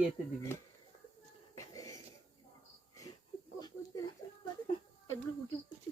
Yete dibi. Aduh, udah pasti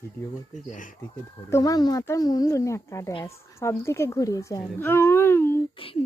video করতে যে একদিকে ধরে তোমার মাথার মুন্ডু ন্যাকা ড্যাস সব দিকে ঘুরিয়েছে আমি আমার মুখে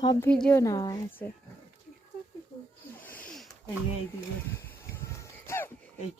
সব ভিডিও না আছে। এই এই দিকে। এই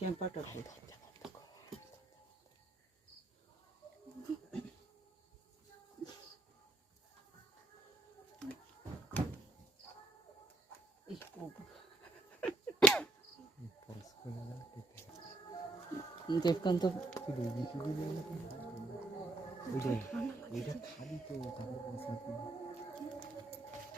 দেবকান্ত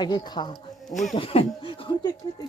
আগে খা, ওইটা ওইটা খেতে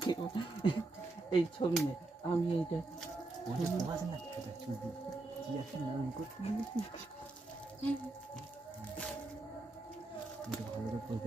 এই ছবি আমি এইটা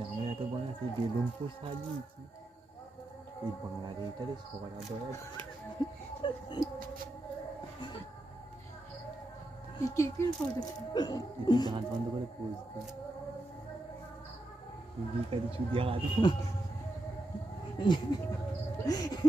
আমরা এত বড় সেই বেলুনপুর সাজিয়েছি এই এইটারে সবার আদর। এই কেকের ফটো একটু দাঁত বন্ধ করে পৌঁছতে চুদি কাদি চুদি হাত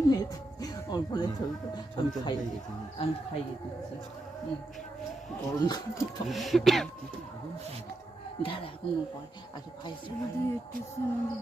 নে ওর ফোনে ছবিটা আমি ছবিটা খাইয়ে খাইয়ে দিচ্ছি দিচ্ছি। আমি খাইয়ে দিচ্ছি হুম। গরম দাঁড়া এখন পর আচ্ছা পায়েস তুই একটু শুনবি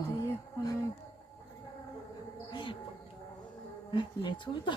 তুই এখন নে ছবিটা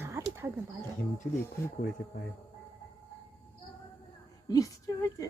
খাতে থাকবে ভালো হিমচুরি এক্ষুনি করেছে পায়ে মিষ্টি হয়েছে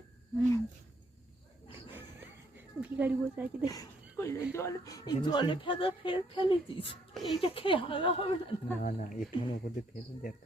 ভিখারি বসে আছে দেখ জলে এই জলে ফেদা ফের ফেলে এইটা খেয়ে হাগা হবে না? না না একটুখানি ওপর দিয়ে ফেলে দেখ।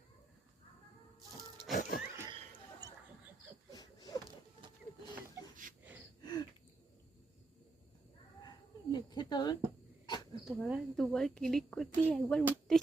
খেতে হবে তোমরা দুবার ক্লিক করতে একবার উঠতে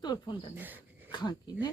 তোর ফোনটা নে। খাঁকি নে।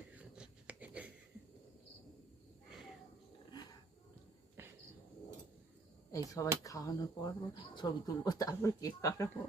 এই সবাই খাওয়ানোর পর ছবি তুলবো তারপর কেক কাটাবো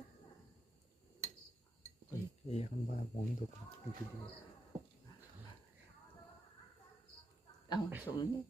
এই এখন বাড়া বন্ধ আমার নে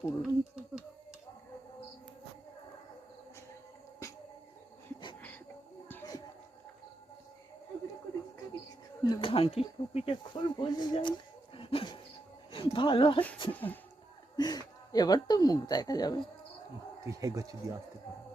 পুরো খাঁকি টুপিটা খোল বোঝা যায় ভালো আছে। এবার তো মুখ দেখা যাবে। তুই এক গচ্ছ দিয়ে আসতে পারবি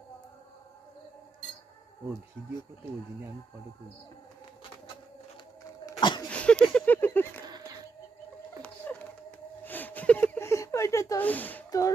ও ভিডিও করতে ওই দিনে আমি ফটো তুলছি ওইটা তোর তোর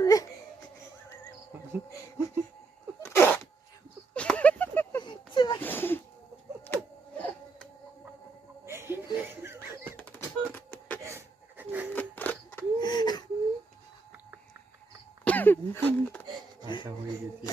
আশা হয়ে গেছে।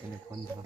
মানে ফোন ধর।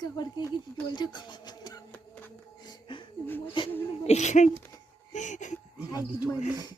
খাবার? খেয়ে গেছি। জলটা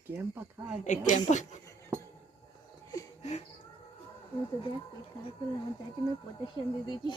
ক্যাম্পা খা ক্যাম্পা ও তো দেখ খারাপ করে আমার চাইছে না প্রোটেকশন দিয়ে দিয়েছি।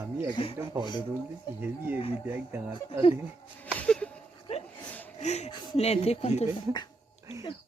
আমি এক একটা ফটো তুলতেছি। হেভি হেভি দেখ দাঁড়াতে নে দেখুন তো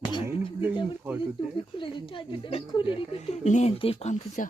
মাইন্ড ব্লোয়িং ফটো দেখ। খুলে দিচ্ছে আর খুলে রেখে নে দেখুন তো যা।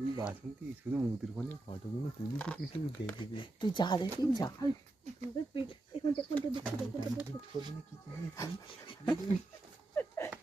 এই বাসন্তী শুধু মুদির ফোনে ফটোগুলো তুলিছি তুই শুধু দেখবি। তুই যা দেখি যা। তো দেখো ডান্স করবি না কি জানিস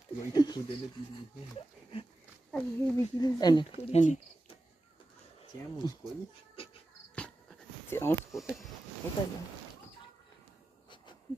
তুই ওইটা খুলে নে তুই দিবি আর এই বিকিনি এনে এনে চামচ করি চামচ কোথায় কোথায় যা তুই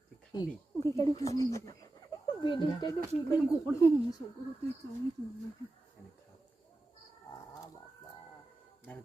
খাবি ভিখারি বেডিটা তো ভিখারি গরম সবগুলো তুই চামচ না এনে খা আ বাবা না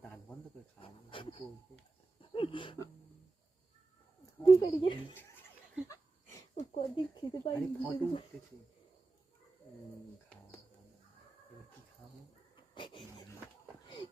দাঁত বন্ধ করে কদিন খেতে পারি ফটো উঠতেছে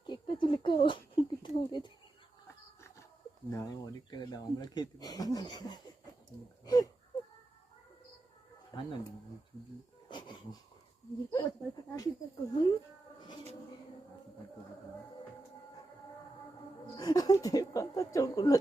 কেকটা তুলে খাও। কিন্তু না অনেক টাকা দাম আমরা খেতে পারব খা না দিদি চুদি নিজের পথ পাল্টে না দিতে করুন কথা চোখগুলো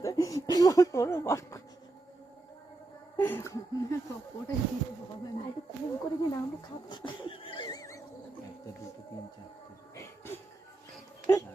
বড় না একটু কম করে দিন আমরা খাব একটা দুটো তিন চারটে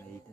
এইটা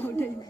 ওটাই না।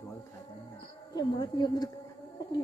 জল খাবেন না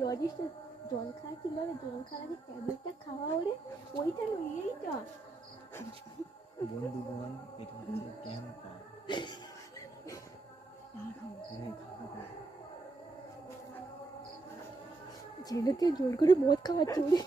লজিস্ট জল খাওয়া ছিল না জল খাওয়ার আগে ট্যাবলেটটা খাওয়া হলে ওইটা লইয়েই তো বন্ধুগণ এটা হচ্ছে দাওয়া ছেলেকে জোর করে মদ খাওয়াচ্ছে ওরে।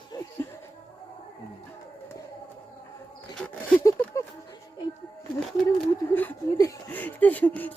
এই মুখে এরকম উঁচু করে দিয়ে দেয়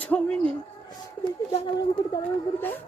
ছ মিনিট দাঁড়াবো করে দাঁড়াবো করে দাঁড়া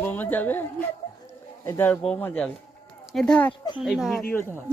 বৌমা যাবে? এই ধর বৌমা যাবে। এধার এই ভিডিও ধর।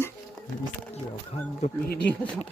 ভিডিও ধর।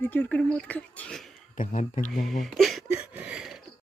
ভিডিও করে মদ ডান ডান